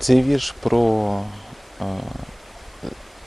Цей вірш про е,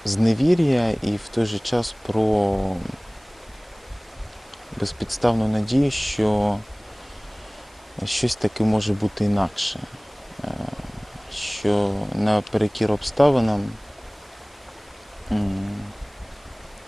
зневір'я і в той же час про безпідставну надію, що щось таке може бути інакше. Е, Що наперекір обставинам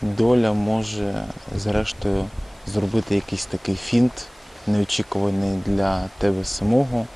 доля може зрештою зробити якийсь такий фінт, неочікуваний для тебе самого,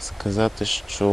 сказати, що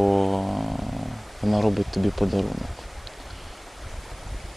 вона робить тобі подарунок.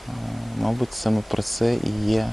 Е, Мабуть, саме про це і є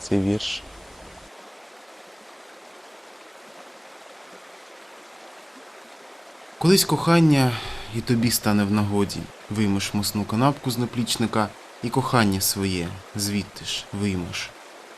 цей вірш. Колись кохання і тобі стане в нагоді. Виймеш мосну канапку з наплічника і кохання своє, звідти ж виймеш.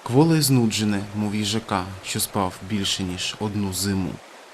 Кволе знуджене, мов їжака, що спав більше, ніж одну зиму.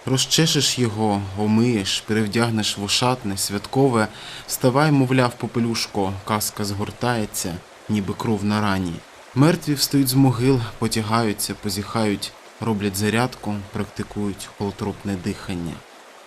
Розчешеш його, омиєш, перевдягнеш в ошатне, святкове, вставай, мовляв, попелюшко, казка згортається, ніби кров на рані. Мертві встають з могил, потягаються, позіхають, роблять зарядку, практикують холотропне дихання.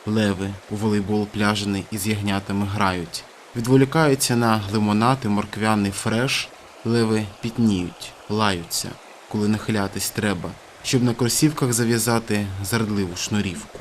Леви у волейбол пляжений із ягнятами грають. Відволікаються на лимонад і морквяний фреш. Леви пітніють, лаються, коли нахилятись треба, щоб на кросівках зав'язати зардливу шнурівку.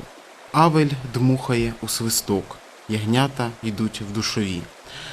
Авель дмухає у свисток, ягнята йдуть в душові.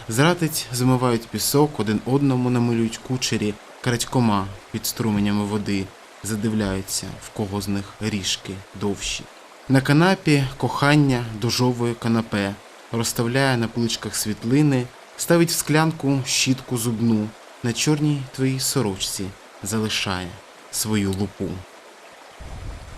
Зратиць змивають пісок, один одному намилюють кучері, крадькома під струменями води, задивляються, в кого з них ріжки довші. На канапі кохання дожовує канапе, розставляє на поличках світлини, ставить в склянку щітку зубну, на чорній твоїй сорочці залишає свою лупу.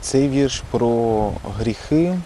Цей вірш про гріхи,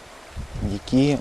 які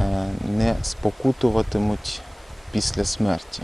е, не спокутуватимуть після смерті.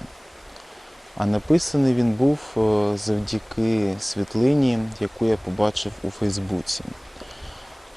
А написаний він був е, завдяки світлині, яку я побачив у Фейсбуці.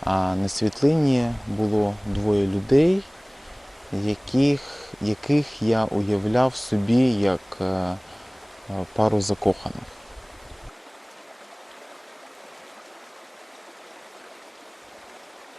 А на світлині було двоє людей, яких, яких я уявляв собі як е, пару закоханих.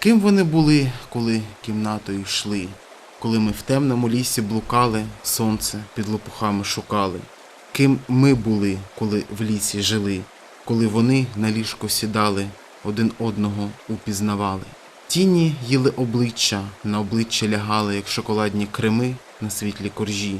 Ким вони були, коли кімнатою йшли, коли ми в темному лісі блукали, сонце під лопухами шукали? Ким ми були, коли в лісі жили, коли вони на ліжко сідали, один одного упізнавали? Тіні їли обличчя, на обличчя лягали, як шоколадні креми на світлі коржі.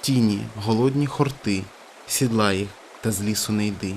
Тіні, голодні хорти, сідла їх та з лісу не йди.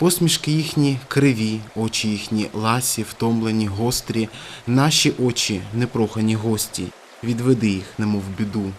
Посмішки їхні криві, очі їхні ласі, втомлені, гострі, наші очі непрохані гості, відведи їх, немов біду.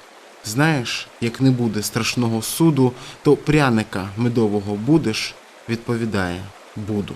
Знаєш, як не буде страшного суду, то пряника медового будеш, відповідає, буду.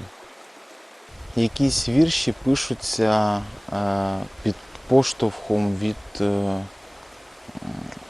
Якісь вірші пишуться е, під поштовхом від е,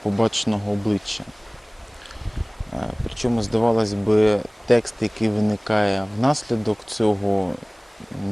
побаченого обличчя. Е, Причому, здавалось би, текст, який виникає внаслідок цього,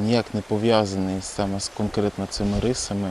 ніяк не пов'язаний саме з конкретно цими рисами.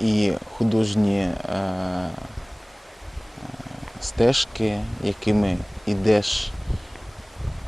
І художні е, е, стежки, якими йдеш,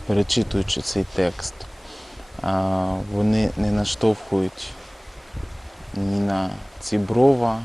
перечитуючи цей текст, вони не наштовхують ні на ці брова,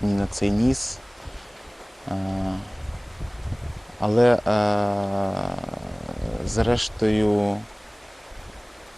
ні на цей ніс. Але е, зрештою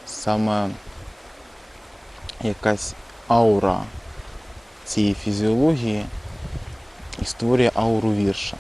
саме якась аура цієї фізіології і створює ауру вірша.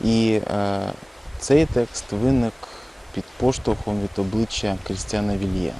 І е, цей текст виник під поштовхом від обличчя Крістіана Вільє.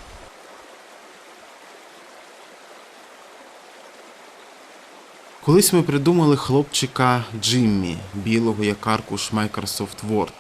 Колись ми придумали хлопчика Джиммі, білого як аркуш Microsoft Word,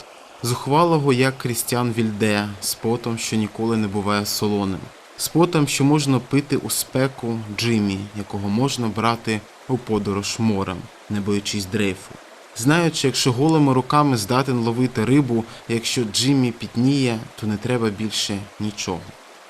зухвалого як Крістіан Вільде, з потом, що ніколи не буває солоним, з потом, що можна пити у спеку Джиммі, якого можна брати у подорож морем, не боючись дрейфу. Знаючи, якщо голими руками здатен ловити рибу, якщо Джиммі пітніє, то не треба більше нічого.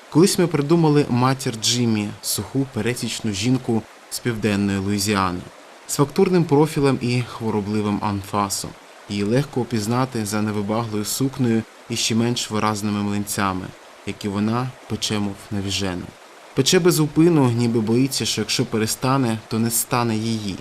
Колись ми придумали матір Джиммі, суху пересічну жінку з південної Луїзіани, з фактурним профілем і хворобливим анфасом. Її легко опізнати за невибаглою сукнею і ще менш виразними млинцями, які вона пече мов навіжену. Пече без упину, ніби боїться, що якщо перестане, то не стане її.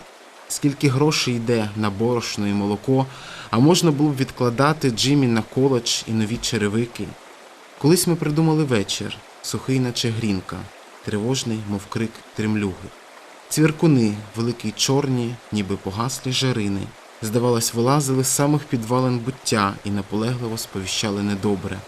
Скільки грошей йде на борошно і молоко, а можна було б відкладати Джиммі на коледж і нові черевики. Колись ми придумали вечір, сухий, наче грінка, тривожний, мов крик тремлюги. Цвіркуни, великі чорні, ніби погаслі жарини, здавалось, вилазили з самих підвалин буття і наполегливо сповіщали недобре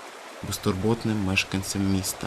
безтурботним мешканцям міста.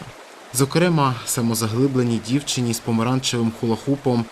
Зокрема, самозаглибленій дівчині з помаранчевим хулахупом,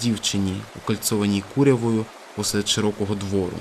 дівчині, укальцованій курявою посеред широкого двору.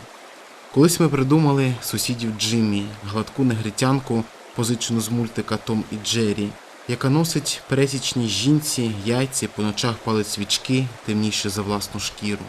Колись ми придумали сусідів Джиммі, гладку негритянку, позичену з мультика Том і Джері, яка носить пересічній жінці, яйці, по ночах палить свічки, темніше за власну шкіру.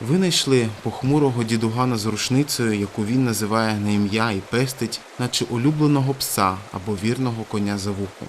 Винайшли похмурого дідугана з рушницею, яку він називає на ім'я і пестить, наче улюбленого пса або вірного коня за вухом.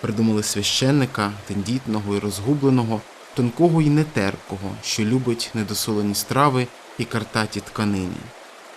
Придумали священника, тендітного і розгубленого, тонкого і нетерпкого, що любить недосолені страви і картаті тканини.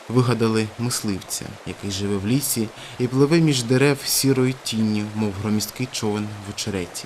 Вигадали мисливця, який живе в лісі і пливе між дерев сірою тінню, мов громісткий човен в очереті.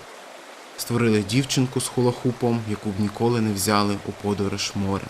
Створили дівчинку з хулахупом, яку б ніколи не взяли у подорож море.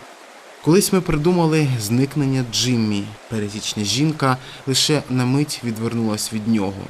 Колись ми придумали зникнення Джиммі. Пересічна жінка лише на мить відвернулась від нього,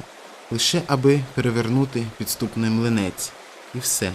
лише аби перевернути підступний млинець. І все,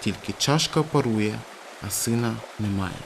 тільки чашка парує, а сина немає.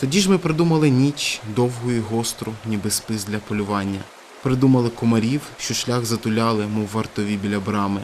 Тоді ж ми придумали ніч довгу і гостру, ніби спис для полювання. Придумали комарів, що шлях затуляли, мов вартові біля брами.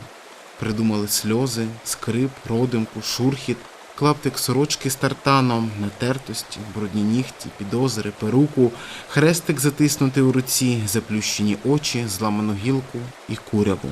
Придумали сльози, скрип, родимку, шурхіт, клаптик сорочки з тартаном, натертості, брудні нігті, підозри, перуку, хрестик затиснутий у руці, заплющені очі, зламану гілку і куряву,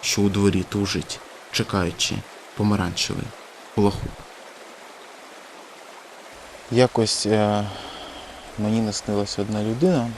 що у дворі тужить, чекаючи помаранчевий хулахуп. Якось е, мені наснилася одна людина,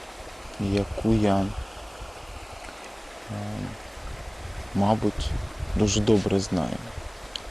яку я, е, мабуть, дуже добре знаю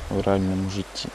в реальному житті.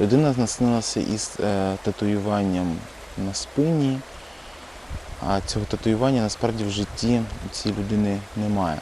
Людина наснилася із е, татуюванням на спині, а цього татуювання насправді в житті цієї людини немає.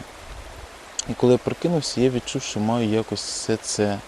І коли я прокинувся, я відчув, що маю якось все це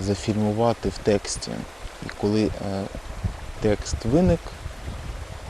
зафільмувати в тексті. І коли е, текст виник,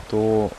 то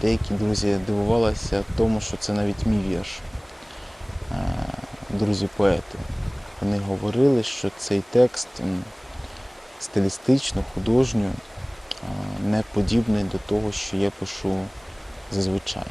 деякі друзі дивувалися тому, що це навіть мій вірш. Е, друзі-поети. Вони говорили, що цей текст стилістично, художньо е, не подібний до того, що я пишу зазвичай.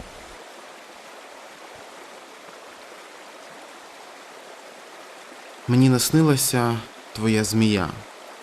Мені наснилася твоя змія,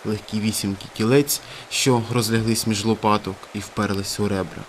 легкі вісімки кілець, що розляглись між лопаток і вперлись у ребра.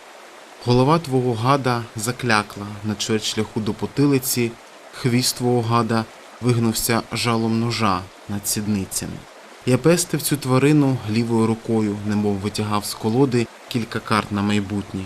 Голова твого гада заклякла на чверть шляху до потилиці, хвіст твого гада вигнувся жалом ножа над сідницями. Я пестив цю тварину лівою рукою, немов витягав з колоди кілька карт на майбутнє.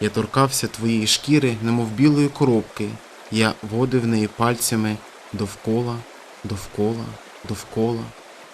Я торкався твоєї шкіри, немов білої коробки. Я водив неї пальцями довкола, довкола, довкола,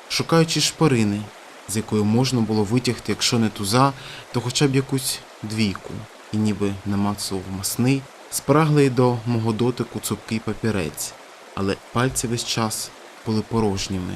шукаючи шпарини, з якої можна було витягти, якщо не туза, то хоча б якусь двійку, і ніби намацував масний, спраглий до мого дотику цупкий папірець, але пальці весь час були порожніми,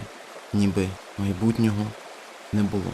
ніби майбутнього не було.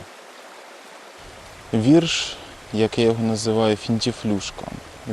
Вірш, як я його називаю, фінтіфлюшка.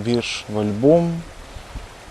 Вірш в альбом,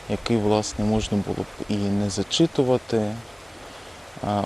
який, власне, можна було б і не зачитувати,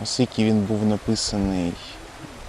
оскільки він був написаний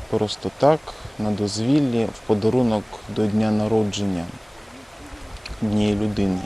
просто так, на дозвіллі, в подарунок до дня народження однієї людини.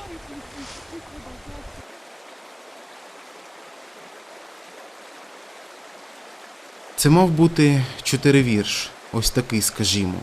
Це мав бути чотиривірш, ось такий, скажімо.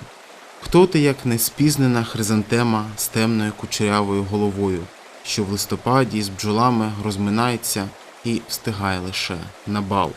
Хто ти, як неспізнена хризантема з темною кучерявою головою, що в листопаді з бджолами розминається і встигає лише на бал.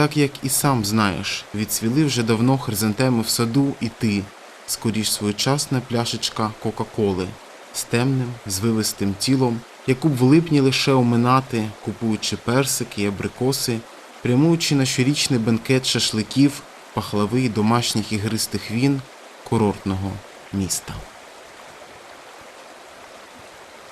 Так як і сам знаєш, відсвіли вже давно хризантеми в саду, і ти, скоріш своєчасна пляшечка Кока-Коли з темним, звивистим тілом, яку б в липні лише оминати, купуючи персики і абрикоси, прямуючи на щорічний бенкет шашликів, пахлави й домашніх ігристих він курортного міста.